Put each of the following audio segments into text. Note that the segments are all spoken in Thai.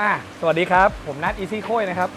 อะสวัสดีครับ ผมนัทอีซี่โค้ยนะครับ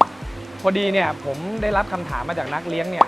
พอดีเนี่ยผมได้รับคำถามมาจากนักเลี้ยงเนี่ย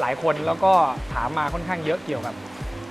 หลายคนแล้วก็ถามมาค่อนข้างเยอะเกี่ยวกับ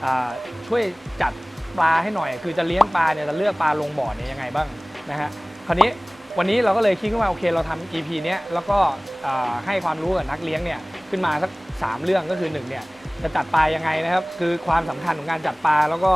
อ่าช่วยจัดปลาให้หน่อย คือจะเลี้ยงปลาเนี่ยจะเลือกปลาลงบ่อเนี่ยยังไงบ้างนะฮะคราวนี้วันนี้เราก็เลยคิดขึ้นมาโอเคเราทำ EP เนี้ยแล้วก็อ่าให้ความรู้กับนักเลี้ยงเนี่ยขึ้นมาสักสามเรื่องก็คือหนึ่งเนี่ยจะจัดปลายังไงนะครับ คือความสำคัญของการจัดปลาแล้วก็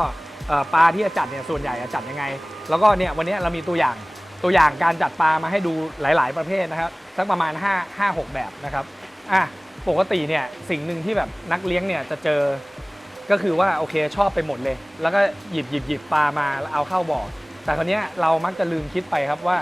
เอ่อปลาที่จะจัดเนี่ยส่วนใหญ่จะจัดยังไง แล้วก็เนี่ยวันนี้เรามีตัวอย่าง ตัวอย่างการจัดปลามาให้ดูหลาย ๆ ประเภทนะครับสักประมาณ 5 5 6 แบบนะครับอะปกติเนี่ยสิ่งหนึ่งที่แบบนักเลี้ยงเนี่ยจะเจอก็คือว่าโอเคชอบไปหมดเลย แล้วก็หยิบหยิบหยิบปลามาแล้วเอาเข้าบ่อแต่คราวเนี้ยเรามักจะลืมคิดไปครับว่า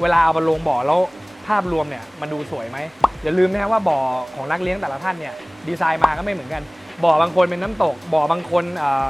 เวลาเอามาลงบ่อแล้วภาพรวมเนี่ยมันดูสวยไหมอย่าลืมนะครับว่าบ่อของนักเลี้ยงแต่ละท่านเนี่ยดีไซน์มาก็ไม่เหมือนกัน บ่อบางคนเป็นน้ำตก บ่อบางคนเอ่อ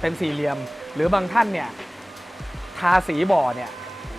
เป็นสี่เหลี่ยม หรือบางท่านเนี่ยทาสีบ่อเนี่ย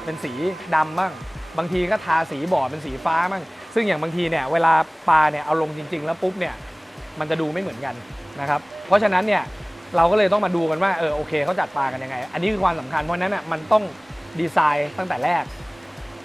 เป็นสีดำบ้าง บางทีก็ทาสีบ่อเป็นสีฟ้าบ้างซึ่งอย่างบางทีเนี่ยเวลาปลาเนี่ยเอาลงจริง ๆ แล้วปุ๊บเนี่ยมันจะดูไม่เหมือนกันนะครับเพราะฉะนั้นเนี่ยเราก็เลยต้องมาดูกันว่าเออโอเคเขาจัดปลากันยังไง อันนี้คือความสำคัญเพราะฉะนั้นน่ะมันต้องดีไซน์ตั้งแต่แรก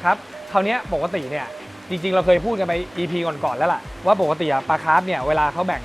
ครับคราวนี้ปกติเนี่ยจริง ๆ เราเคยพูดกันไป EP ก่อนๆแล้วล่ะว่าปกติปลาคาร์ฟเนี่ยเวลาเขาแบ่ง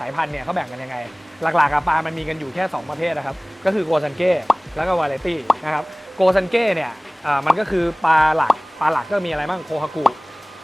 สายพันธุ์เนี่ยเขาแบ่งกันยังไง หลักๆอะปลามันมีกันอยู่แค่ 2 ประเภทนะครับ ก็คือโกซันเก้แล้วก็วาเลตี้นะครับโกซันเก้เนี่ย อ่ามันก็คือปลาหลักปลาหลักก็มีอะไรบ้างโคฮากุ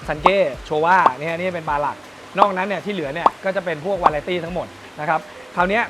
ซันเก้โชวาเนี่ยนี่เป็นปลาหลัก นอกนั้นเนี่ยที่เหลือเนี่ยก็จะเป็นพวกวาเลตี้ทั้งหมดนะครับคราวนี้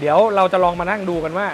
เดี๋ยวเราจะลองมานั่งดูกันว่า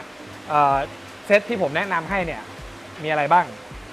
เซตที่ผมแนะนำให้เนี่ยมีอะไรบ้าง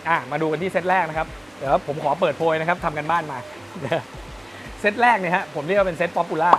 อะมาดูกันที่เซตแรกนะครับเดี๋ยวผมขอเปิดโพยนะครับทำกันบ้านมาเซตแรกเนี่ยฮะผมเรียกว่าเป็นเซตป๊อปปูล่า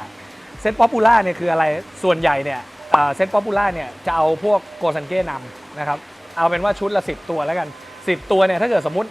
เซตป๊อปปูล่าเนี่ยคืออะไรส่วนใหญ่เนี่ยเอ่อเซตป๊อปปูล่าเนี่ยจะเอาพวกโกซันเก้นำนะครับเอาเป็นว่าชุดละ 10 ตัวแล้วกัน 10 ตัวเนี่ยถ้าเกิดสมมติ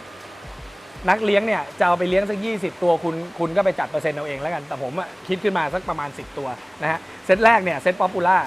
นักเลี้ยงเนี่ยจะเอาไปเลี้ยงสัก 20 ตัวคุณคุณก็ไปจัดเปอร์เซ็นต์เอาเองแล้วกัน แต่ผมอะคิดขึ้นมาสักประมาณ 10 ตัวนะฮะเซตแรกเนี่ยเซตป๊อปปูล่า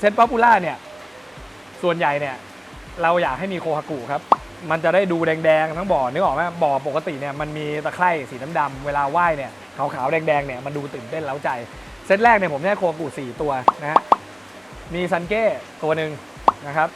เซตป๊อปปูล่าเนี่ยส่วนใหญ่เนี่ยเราอยากให้มีโคฮากุครับ มันจะได้ดูแดงๆ ทั้งบ่อนึกออกไหมบ่อปกติเนี่ยมันมีตะไคร่สีดำๆเวลาว่ายเนี่ยขาวๆแดงๆเนี่ยมันดูตื่นเต้นเล้าใจ เซตแรกเนี่ยผมได้โคกูสี่ตัวนะฮะมีซันเก้ตัวหนึ่งนะครับ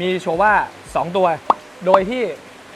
มีโชว่า2ตัว โดยที่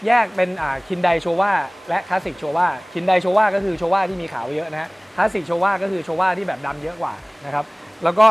แยกเป็นคินไดโชว่าและคลาสสิกโชว่าคินไดโชว่าก็คือโชว่าที่มีขาวเยอะนะฮะคลาสสิกโชว่าก็คือโชว่าที่แบบดำเยอะกว่านะครับแล้วก็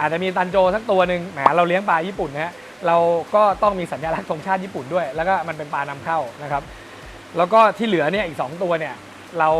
อาจจะมีตันโจสักตัวหนึ่งแหมเราเลี้ยงปลาญี่ปุ่นนะฮะเราก็ต้องมีสัญลักษณ์ธงชาติญี่ปุ่นด้วย แล้วก็มันเป็นปลานำเข้านะครับ แล้วก็ที่เหลือเนี่ยอีก 2 ตัวเนี่ยเรา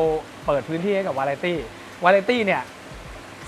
เปิดพื้นที่ให้กับวาไรตี้วาไรตี้เนี่ย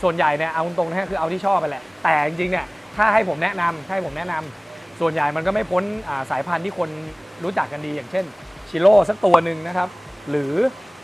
ส่วนใหญ่เนี่ยเอาตรงๆนะฮะคือเอาที่ชอบไปแหละ แต่จริงๆเนี่ยถ้าให้ผมแนะนำถ้าให้ผมแนะนำส่วนใหญ่มันก็ไม่พ้นสายพันธุ์ที่คน รู้จักกันดีอย่างเช่นชิโร่สักตัวหนึ่งนะครับ หรือ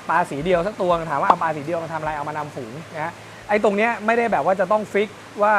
ปลาสีเดียวสักตัวถามว่าเอาปลาสีเดียวมาทำอะไรเอามานำฝูงนะฮะไอ้ตรงเนี้ยไม่ได้แบบว่าจะต้องฟิกว่า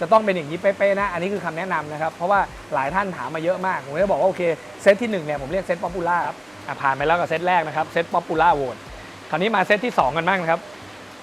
จะต้องเป็นอย่างนี้เป๊ะๆนะ อันนี้คือคำแนะนำนะครับ เพราะว่าหลายท่านถามมาเยอะมาก ผมก็บอกว่าโอเคเซตที่หนึ่งเนี่ยผมเรียกเซตป๊อปปูล่าครับอะผ่านไปแล้วกับเซตแรกนะครับเซตป๊อปปูล่าโหวตคราวนี้มาเซตที่สองกันบ้างนะครับ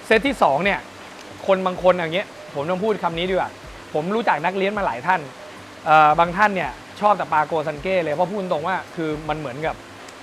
เซตที่สองเนี่ยคนบางคนอย่างเงี้ยผมต้องพูดคำนี้ดีกว่าผมรู้จักนักเลี้ยงมาหลายท่านเอ่อบางท่านเนี่ย ชอบแต่ปลาโกซันเก้เลยเพราะพูดตรงว่าคือมันเหมือนกับ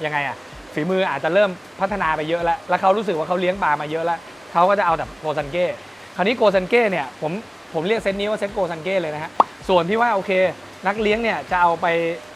ยังไงอะฝีมืออาจจะเริ่มพัฒนาไปเยอะแล้ว แล้วเขารู้สึกว่าเขาเลี้ยงปลามาเยอะแล้วเขาก็จะเอาแต่โกซันเก้คราวนี้โกซันเก้เนี่ยผมผมเรียกเซตนี้ว่าเซตโกซันเก้เลยนะฮะส่วนที่ว่าโอเค นักเลี้ยงเนี่ยจะเอาไป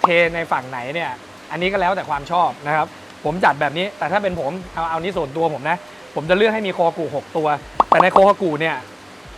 เทในฝั่งไหนเนี่ยอันนี้ก็แล้วแต่ความชอบนะครับผมจัดแบบนี้แต่ถ้าเป็นผมเอาเอานี้ส่วนตัวผมนะ ผมจะเลือกให้มีโคอกู6 ตัว แต่ในโคอากูเนี่ย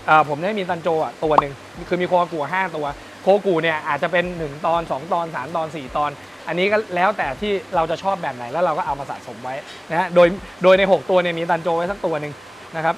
อ่อผมได้มีตันโจอะตัวหนึ่งคือมีโคอกูห้าตัว โคกูเนี่ยอาจจะเป็น 1 ตอน 2 ตอน 3 ตอน 4 ตอน อันนี้ก็แล้วแต่ที่เราจะชอบแบบไหนแล้วเราก็เอามาสะสมไว้นะฮะโดยโดยใน 6 ตัวเนี่ยมีตันโจไว้สักตัวหนึ่งนะครับ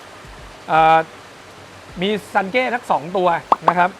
มีซันเก้ทั้งสองตัวนะครับ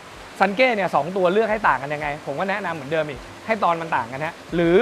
ซันเก้เนี่ยสองตัวเลือกให้ต่างกันยังไง ผมก็แนะนำเหมือนเดิมอีก ให้ตอนมันต่างกันฮะหรือ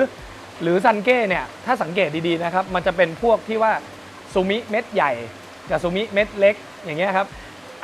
หรือซันเก้เนี่ยถ้าสังเกตดีๆนะครับมันจะเป็นพวกที่ว่าซูมิเม็ดใหญ่กับซูมิเม็ดเล็กอย่างเงี้ยครับ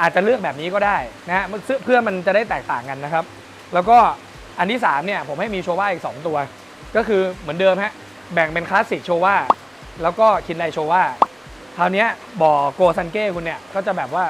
อาจจะเลือกแบบนี้ก็ได้นะฮะเพื่อเพื่อมันจะได้แตกต่างกันนะครับ แล้วก็อันที่3เนี่ยผมให้มีโชว่าอีก 2 ตัว ก็คือเหมือนเดิมฮะแบ่งเป็นคลาสสิกโชว่าแล้วก็คินไดโชว่าคราวนี้บ่อโกซันเก้คุณเนี่ยก็จะแบบว่า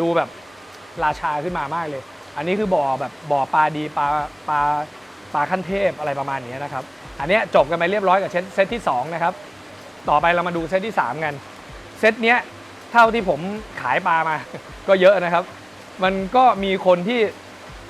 ดูแบบราชาขึ้นมามากเลย อันนี้คือบ่อแบบบ่อปลาดีปลาปลาปลาขั้นเทพอะไรประมาณนี้นะครับ อันนี้จบกันไปเรียบร้อยกับเซตเซตที่สองนะครับ ต่อไปเรามาดูเซตที่สามกัน เซตเนี้ยเท่าที่ผมขายปลามา ก็เยอะนะครับ มันก็มีคนที่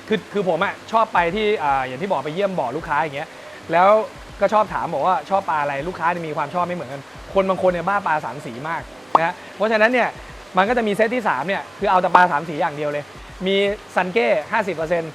คือคือผมอะชอบไปที่อ่าอย่างที่บอกไปเยี่ยมบ่อลูกค้าอย่างเงี้ยแล้วก็ชอบถามบอกว่าชอบปลาอะไรลูกค้าเนี่ยมีความชอบไม่เหมือนกัน คนบางคนเนี่ยบ้าปลาสามสีมากนะฮะเพราะฉะนั้นเนี่ยมันก็จะมีเซตที่3เนี่ยคือเอาแต่ปลาสามสีอย่างเดียวเลย มีซันเก้ห้าสิบเปอร์เซ็นต์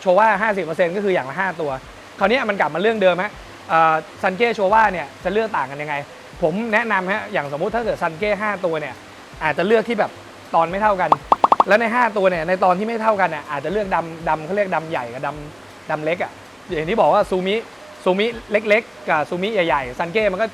โชว่าห้าสิบเปอร์เซ็นต์ก็คืออย่างละห้าตัว คราวนี้มันกลับมาเรื่องเดิมฮะซันเก้โชว่าเนี่ยจะเลือกต่างกันยังไง ผมแนะนำฮะอย่างสมมุติถ้าเกิดซันเก้ห้าตัวเนี่ยอาจจะเลือกที่แบบตอนไม่เท่ากัน แล้วใน 5 ตัวเนี่ยในตอนที่ไม่เท่ากันเนี่ยอาจจะเลือกดำดำเขาเรียกดำใหญ่กับดำดำเล็กอะอย่างที่บอกว่าซูมิซูมิเล็ก ๆ กับซูมิใหญ่ๆซันเก้มันก็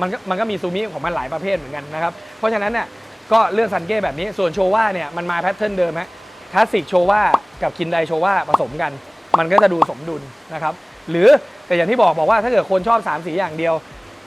มันก็มันก็มีซูมิของมันหลายประเภทเหมือนกันนะครับ เพราะฉะนั้นเนี่ยก็เลือกซันเก้แบบนี้ส่วนโชว่าเนี่ยมันมาแพทเทิร์นเดิมฮะคลาสสิกโชว่ากับคินไดโชว่าผสมกัน มันก็จะดูสมดุลนะครับ หรือแต่อย่างที่บอกบอกว่าถ้าเกิดคนชอบ 3 สีอย่างเดียว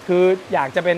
คืออยากจะเป็น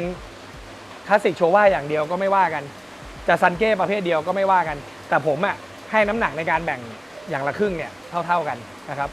คลาสสิกโชว่าอย่างเดียวก็ไม่ว่ากัน จะซันเก้ประเภทเดียวก็ไม่ว่ากัน แต่ผมอะให้น้ำหนักในการแบ่งอย่างละครึ่งเนี่ยเท่า ๆกันนะครับ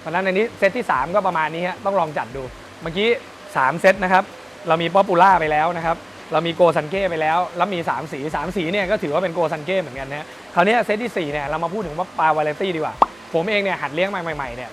เพราะฉะนั้นในนี้เซตที่ 3 ก็ประมาณนี้ฮะต้องลองจัดดูเมื่อกี้ 3 เซตนะครับเรามีป๊อปปูล่าไปแล้วนะครับเรามีโกซันเก้ไปแล้ว แล้วมี 3 สี 3 สีเนี่ยก็ถือว่าเป็นโกซันเก้เหมือนกันนะคราวนี้เซตที่4เนี่ยเรามาพูดถึงว่าปลาวาเลตี้ดีกว่า ผมเองเนี่ยหัดเลี้ยงมาใหม่ๆเนี่ย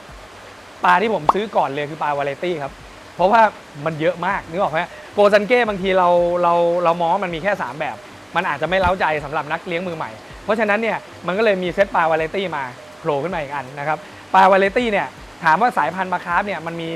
ปลาที่ผมซื้อก่อนเลยคือปลาวาเลตี้ครับเพราะว่ามันเยอะมากนึกออกไหมโกซันเก้บางทีเราเราเรามองว่ามันมีแค่ 3 แบบ มันอาจจะไม่เล้าใจสำหรับนักเลี้ยงมือใหม่ เพราะฉะนั้นเนี่ยมันก็เลยมีเซตปลาวาเลตี้มาโผล่ขึ้นมาอีกอันนะครับปลาวาเลตี้เนี่ยถามว่าสายพันธุ์ปลาคาร์ฟเนี่ยมันมี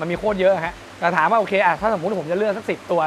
มันมีโคตรเยอะฮะแต่ถามว่าโอเคอะถ้าสมมติผมจะเลือกสักสิตัว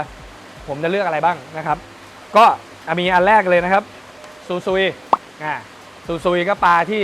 ผมจะเลือกอะไรบ้างนะครับก็มีอันแรกเลยนะครับซูซุยอ่าซูซุยก็ปลาที่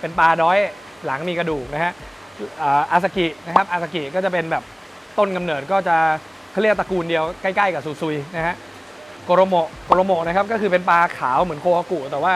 เป็นปลาด้อยหลังมีกระดูกนะฮะอาอาซากินะครับอาซากิก็จะเป็นแบบต้นกำเนิดก็จะเขาเรียกตระกูลเดียวใกล้ ๆ กับซูซุยนะฮะ โกโรโมะโกโรโมะนะครับก็คือเป็นปลาขาวเหมือนโคอากุ แต่ว่า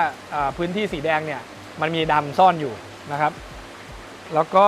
พื้นที่สีแดงเนี่ยมันมีดำซ่อนอยู่นะครับ แล้วก็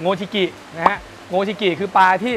โงชิกินะฮะโงชิกิคือปลาที่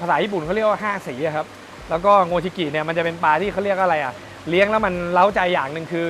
ภาษาญี่ปุ่นเขาเรียกว่าห้าสีครับแล้วก็โงชิกิเนี่ยมันจะเป็นปลาที่เขาเรียกอะไรอะเลี้ยงแล้วมันเล้าใจอย่างหนึ่งคือ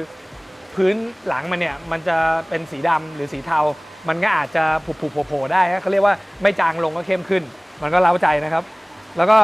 พื้นหลังมันเนี่ยมันจะเป็นสีดำหรือสีเทา มันก็อาจจะผุผุโผล่ได้เขาเรียกว่าไม่จางลงก็เข้มขึ้น มันก็เล้าใจนะครับ แล้วก็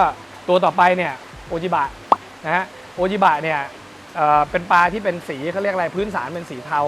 ตัวต่อไปเนี่ยโอจิบะนะฮะโอจิบะเนี่ยเเป็นปลาที่เป็นสีเขาเรียกอะไรพื้นฐานเป็นสีเทา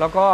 แล้วก็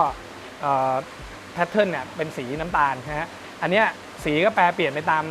แพทเทิร์นเนี่ยเป็นสีน้ำตาลนะฮะอันเนี้ยสีก็แปรเปลี่ยนไปตาม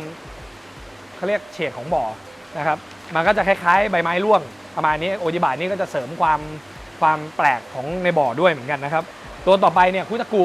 เขาเรียกเฉดของบ่อนะครับมันก็จะคล้ายๆ ใบไม้ร่วงประมาณนี้โอจิบะนี่ก็จะเสริมความความแปลกของในบ่อด้วยเหมือนกันนะครับ ตัวต่อไปเนี่ยคุตะกุ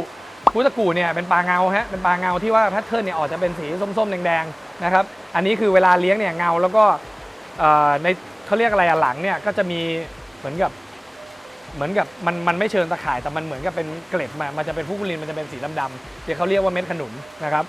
คุตะกุเนี่ยเป็นปลาเงาฮะเป็นปลาเงาที่ว่าแพทเทิร์นเนี่ยออกจะเป็นสีส้มๆแดงๆ นะครับ อันนี้คือเวลาเลี้ยงเนี่ยเงาแล้วก็ในเขาเรียกอะไรอะหลังเนี่ยก็จะมีเหมือนกับเหมือนกับมันมันไม่เชิงตะข่ายแต่มันเหมือนกับเป็นเกล็ดมา มันจะเป็นฟูกุลินมันจะเป็นสีดำๆที่เขาเรียกว่าเม็ดขนุนนะครับ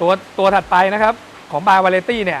ตัวตัวถัดไปนะครับของปลาวาเลตี้เนี่ย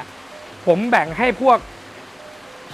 ผมแบ่งให้พวก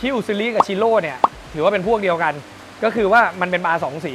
คิวซิลิกับชิโร่เนี่ยถือว่าเป็นพวกเดียวกัน ก็คือว่ามันเป็นปลาสองสี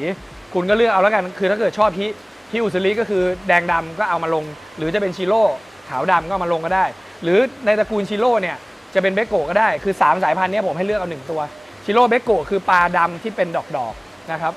คุณก็เลือกเอาแล้วกัน คือถ้าเกิดชอบฮิฮิอุซิลิก็คือแดงดำก็เอามาลง หรือจะเป็นชิโร่ ขาวดำก็มาลงก็ได้ หรือในตระกูลชิโร่เนี่ยจะเป็นเบโกะก็ได้คือ 3 สายพันธุ์นี้ผมให้เลือกเอาหนึ่งตัวชิโร่เบโกะคือปลาดำที่เป็นดอกๆนะครับ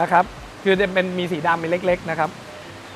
นะครับ คือจะเป็นมีสีดำเป็นเล็ก ๆ นะครับ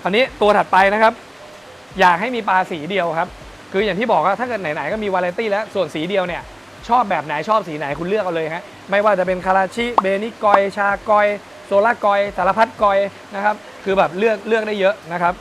คราวนี้ตัวถัดไปนะครับ อยากให้มีปลาสีเดียวครับ คืออย่างที่บอกว่าถ้าเกิดไหนๆก็มีวาไรตี้แล้วส่วนสีเดียวเนี่ยชอบแบบไหนชอบสีไหนคุณเลือกเอาเลยฮะไม่ว่าจะเป็นคาราชิเบนิกอย ชากอย โซลากอย สารพัดกอยนะครับ คือแบบเลือกเลือกได้เยอะนะครับ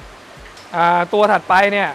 ตัวถัดไปเนี่ย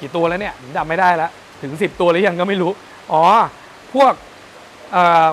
กี่ตัวแล้วเนี่ยผมจำไม่ได้แล้วถึง 10 ตัวหรือยังก็ไม่รู้ อ๋อ พวก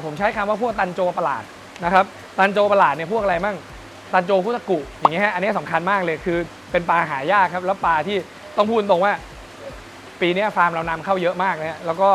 ผมใช้คำว่าพวกตันโจประหลาดนะครับ ตันโจประหลาดเนี่ยพวกอะไรมั่ง ตันโจคุตะกุอย่างเงี้ยฮะ อันนี้สำคัญมากเลยคือเป็นปลาหายากครับ แล้วปลาที่ต้องพูดตรงว่า ปีนี้ฟาร์มเรานำเข้าเยอะมากนะฮะแล้วก็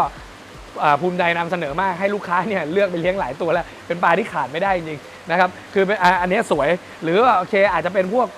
ภูมิใจนำเสนอมากให้ลูกค้าเนี่ยเลือกไปเลี้ยงหลายตัวแล้ว เป็นปลาที่ขาดไม่ได้จริงนะครับ คือเป็นอันนี้สวย หรือว่าโอเคอาจจะเป็นพวก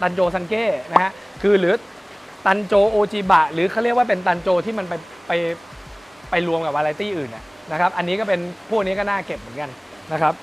ตันโจซันเก้นะฮะ คือหรือ ตันโจโอจิบะ หรือเขาเรียกว่าเป็นตันโจที่มันไปไปไปรวมกับวาไรตี้อื่นนะครับ อันนี้ก็เป็นพวกนี้ก็น่าเก็บเหมือนกันนะครับ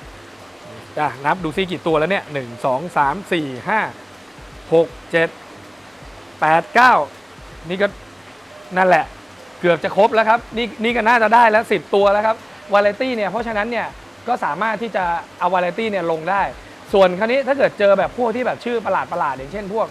อะนับดูซิกี่ตัวแล้วเนี่ยหนึ่งสองสามสี่ห้าหกเจ็ดแปดเก้านี่ก็นั่นแหละเกือบจะครบแล้วครับ นี่นี่ก็น่าจะได้แล้ว10ตัวแล้วครับวาไรตี้เนี่ยเพราะฉะนั้นเนี่ยก็สามารถที่จะเอาวาไรตี้เนี่ยลงได้ ส่วนคราวนี้ถ้าเกิดเจอแบบพวกที่แบบชื่อประหลาดประหลาดอย่างเช่นพวก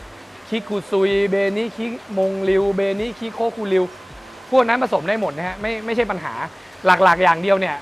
คิคุซุยเบนิคิมงริวเบนิคิโคคูริวพวกนั้นผสมได้หมดนะฮะไม่ไม่ใช่ปัญหาหลักๆ อย่างเดียวเนี่ย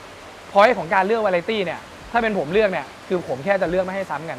พอยของการเลือกวาไรตี้เนี่ยถ้าเป็นผมเลือกเนี่ยคือผมแค่จะเลือกไม่ให้ซ้ำกัน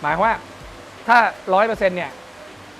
หมายว่าถ้าร้อยเปอร์เซ็นต์เนี่ย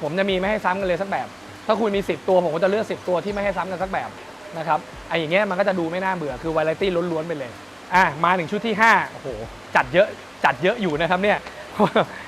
ผมจะมีไม่ให้ซ้ำกันเลยสักแบบ ถ้าคุณมี 10 ตัวผมก็จะเลือก 10 ตัวที่ไม่ให้ซ้ำกันสักแบบนะครับไอ้อย่างเงี้ยมันก็จะดูไม่น่าเบื่อคือวาไรตี้ล้วนๆไปเลยอะมาถึงชุดที่5โอ้โหจัดเยอะจัดเยอะอยู่นะครับเนี่ย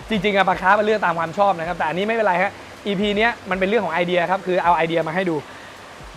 จริงๆอะปลาคาร์ฟมันเลือกตามความชอบนะครับ แต่อันนี้ไม่เป็นไรฮะ EP เนี้ยมันเป็นเรื่องของไอเดียครับ คือเอาไอเดียมาให้ดู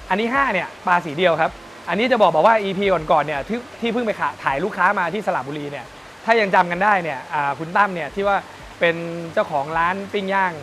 อันนี้5เนี่ยปลาสีเดียวครับ อันนี้จะบอกบอกว่า EP ก่อนๆเนี่ยที่ที่เพิ่งไปขาถ่ายลูกค้ามาที่สระบุรีเนี่ย ถ้ายังจำกันได้เนี่ยคุณตั้มเนี่ยที่ว่าเป็นเจ้าของร้านปิ้งย่าง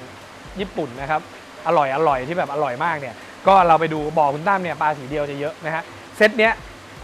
ญี่ปุ่นนะครับ อร่อยอร่อยที่แบบอร่อยมากเนี่ย ก็เราไปดูบอกคุณตั้มเนี่ยปลาสีเดียวจะเยอะนะฮะ เซตเนี้ย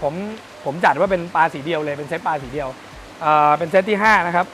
ผมผมจัดว่าเป็นปลาสีเดียวเลยเป็นเซตปลาสีเดียวอ่อเป็นเซตที่5นะครับ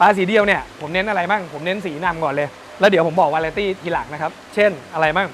ปลาสีเดียวเนี่ยผมเน้นอะไรบ้างผมเน้นสีนำก่อนเลย แล้วเดี๋ยวผมบอกวาไรตี้ทีหลังนะครับ เช่นอะไรบ้าง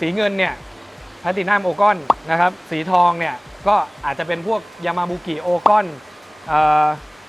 สีเงินเนี่ยแพลตินัมโอกอนนะครับ สีทองเนี่ยก็อาจจะเป็นพวกยามาบุกิโอกอน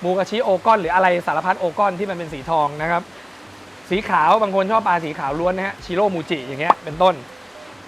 มูกาชิโอกอน หรืออะไรสารพัดโอกอนที่มันเป็นสีทองนะครับ สีขาวบางคนชอบปลาสีขาวล้วนนะฮะชิโร่มูจิอย่างเงี้ยเป็นต้น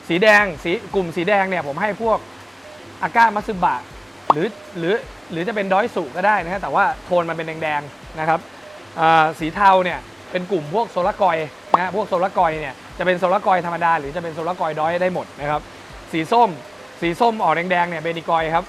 สีแดงสีกลุ่มสีแดงเนี่ยผมให้พวกอาก้ามัสึบะหรือหรือหรือจะเป็นดอยสุก็ได้นะฮะแต่ว่าโทนมันเป็นแดงๆนะครับ สีเทาเนี่ยเป็นกลุ่มพวกโซลากอยนะฮะพวกโซลากอยเนี่ยจะเป็นโซลากอยธรรมดาหรือจะเป็นโซลากอยดอยได้หมดนะครับสีส้ม สีส้มออกแดงๆเนี่ยเบนิกอยครับ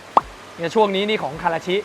เนี่ยช่วงนี้นี่ของคาราชิ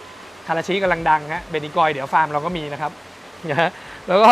คาราชิกำลังดังฮะเบนิกอยเดี๋ยวฟาร์มเราก็มีนะครับนะฮะแล้วก็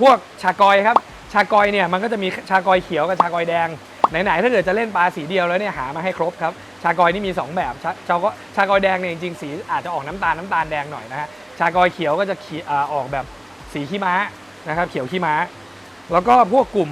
พวกชากอยครับชากอยเนี่ยมันก็จะมีชากอยเขียวกับชากอยแดงไหนๆถ้าเกิดจะเล่นปลาสีเดียวแล้วเนี่ยหามาให้ครบครับชากอยนี่มี 2 แบบชาชาก็ชากอยแดงเนี่ยจริงๆสีอาจจะออกน้ำตาลน้ำตาลแดงหน่อยนะฮะ ชากอยเขียวก็จะขีอออกแบบสีขี้ม้านะครับเขียวขี้ม้า แล้วก็พวกกลุ่ม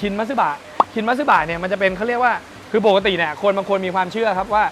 คินมัสบะคินมัสบะเนี่ยมันจะเป็นเขาเรียกว่าคือปกติเนี่ยคนบางคนมีความเชื่อครับว่า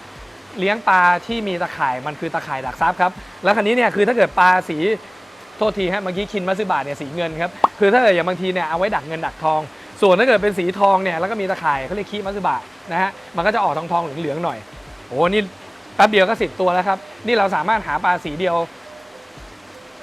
เลี้ยงปลาที่มีตะข่ายมันคือตะข่ายดักซับครับแล้วคันนี้เนี่ยคือถ้าเกิดปลาสีโทษทีฮะเมื่อกี้คินมัสบะเนี่ยสีเงินครับคือถ้าเกิดอย่างบางทีเนี่ยเอาไว้ดักเงินดักทอง ส่วนถ้าเกิดเป็นสีทองเนี่ยแล้วก็มีตะข่ายเขาเรียกคีมัสบะนะฮะมันก็จะออกทองทองเหลืองๆหน่อยโอ้นี่แป๊บเดียวก็สิบตัวแล้วครับ นี่เราสามารถหาปลาสีเดียว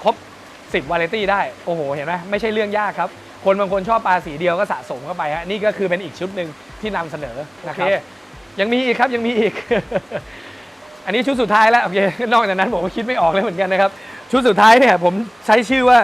ครบ 10วาไรตี้ได้ โอ้โห เห็นไหมไม่ใช่เรื่องยากครับ คนบางคนชอบปลาสีเดียวก็สะสมเข้าไปฮะนี่ก็คือเป็นอีกชุดหนึ่งที่นำเสนอนะครับยังมีอีกครับยังมีอีก อันนี้ชุดสุดท้ายแล้วโอเคนอกจากนั้นผมก็คิดไม่ออกเลยเหมือนกันนะครับ ชุดสุดท้ายเนี่ยผมใช้ชื่อว่า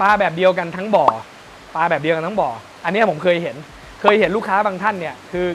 ปลาแบบเดียวกันทั้งบ่อปลาแบบเดียวกันทั้งบ่อ อันเนี้ยผมเคยเห็น เคยเห็นลูกค้าบางท่านเนี่ยคือ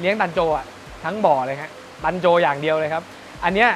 เลี้ยงตันโจอะทั้งบ่อเลยฮะตันโจอย่างเดียวเลยครับ อันเนี้ย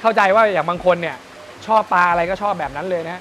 เข้าใจว่าอย่างบางคนเนี่ย ชอบปลาอะไรก็ชอบแบบนั้นเลยนะ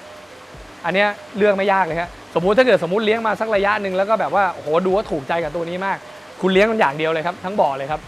อันเนี้ยเลือกไม่ยากเลยครับสมมุติถ้าเกิดสมมติเลี้ยงมาสักระยะหนึ่งแล้วก็แบบว่าโอ้โหดูว่าถูกใจกับตัวนี้มาก คุณเลี้ยงมันอย่างเดียวเลยครับทั้งบ่อเลยครับ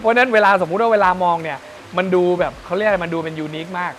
เพราะนั้นเวลาสมมุติว่าเวลามองเนี่ยมันดูแบบเขาเรียกอะไรมันดูเป็นยูนิคมาก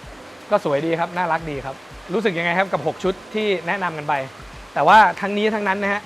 ก็สวยดีครับน่ารักดีครับ รู้สึกยังไงครับกับ 6 ชุดที่แนะนำกันไป แต่ว่าทั้งนี้ทั้งนั้นนะฮะ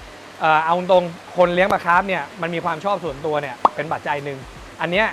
เอาตรงคนเลี้ยงปลาคาร์ฟเนี่ยมันมีความชอบส่วนตัวเนี่ยเป็นปัจจัยหนึ่งอันเนี้ย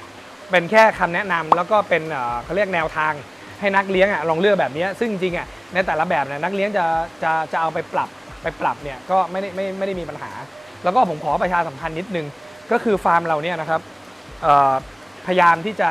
เป็นแค่คำแนะนำแล้วก็เป็นเขาเรียกแนวทาง ให้นักเลี้ยงอะลองเลือกแบบนี้ซึ่งจริงอะในแต่ละแบบเนี่ยนักเลี้ยงจะจะจะเอาไปปรับไปปรับเนี่ยก็ไม่ได้ไม่ไม่ได้มีปัญหา แล้วก็ผมขอประชาสัมพันธ์นิดนึงก็คือฟาร์มเราเนี่ยนะครับพยายามที่จะ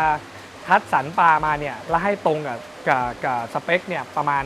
คัดสรรปลามาเนี่ยแล้วให้ตรงกับกับกับสเปคเนี่ยประมาณ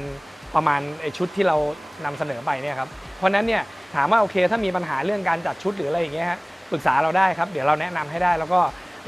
ประมาณไอชุดที่เรานำเสนอไปเนี่ยครับเพราะฉะนั้นเนี่ยถามว่าโอเคถ้ามีปัญหาเรื่องการจัดชุดหรืออะไรอย่างเงี้ยฮะปรึกษาเราได้ครับ เดี๋ยวเราแนะนำให้ได้ แล้วก็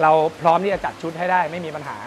เราพร้อมที่จะจัดชุดให้ได้ไม่มีปัญหา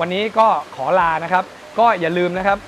วันนี้ก็ขอลานะครับ ก็อย่าลืมนะครับ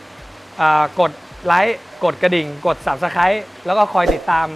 กดไลค์กดกระดิ่ง กด Subscribe แล้วก็คอยติดตาม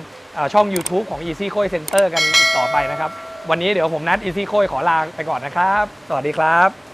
ช่อง YouTube ของ Easy c o i Center กันอีกต่อไปนะครับ วันนี้เดี๋ยวผมนัด Easy c o i ขอลาไปก่อนนะครับ สวัสดีครับ